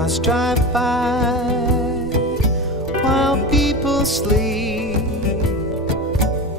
cars drive by while people sleep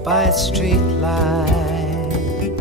by a street light.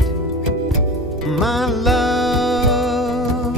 My love,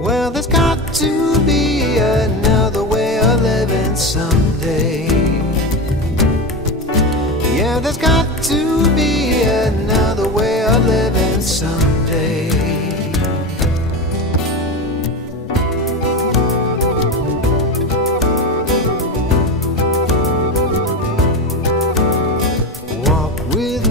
well, there's got to be another way of living someday. Yeah, there's got to be another way of living someday.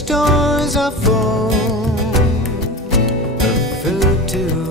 Stars are full of food to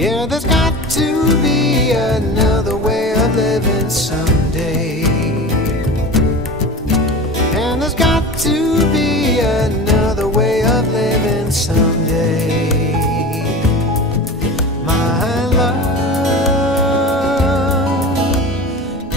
Yeah, there's got to be another way of living someday. And there's got to be another way of living someday. My love.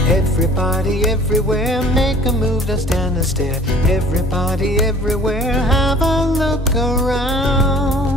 Everybody everywhere, make a move, don't stand and stare. Everybody everywhere, have a look around.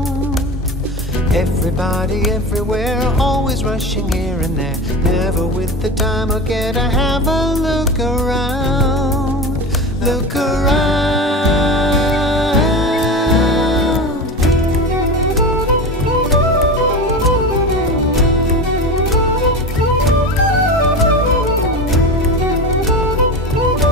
Everybody everywhere, always rushing here and there. Never with the time or care to have a look around. Look around.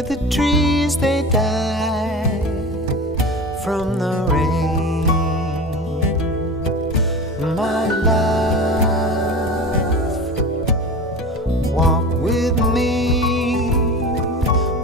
Where the trees they die from the rain. My love, walk with me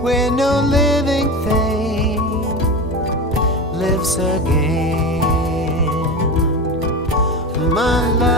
where no living thing lives again. My love.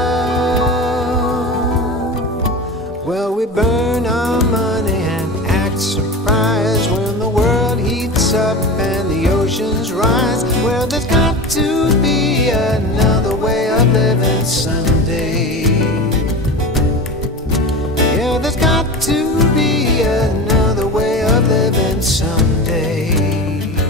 Well, we burn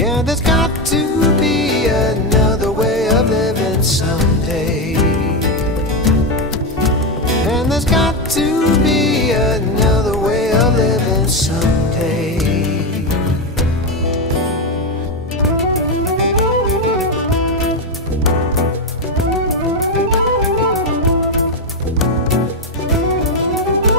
Yeah, there's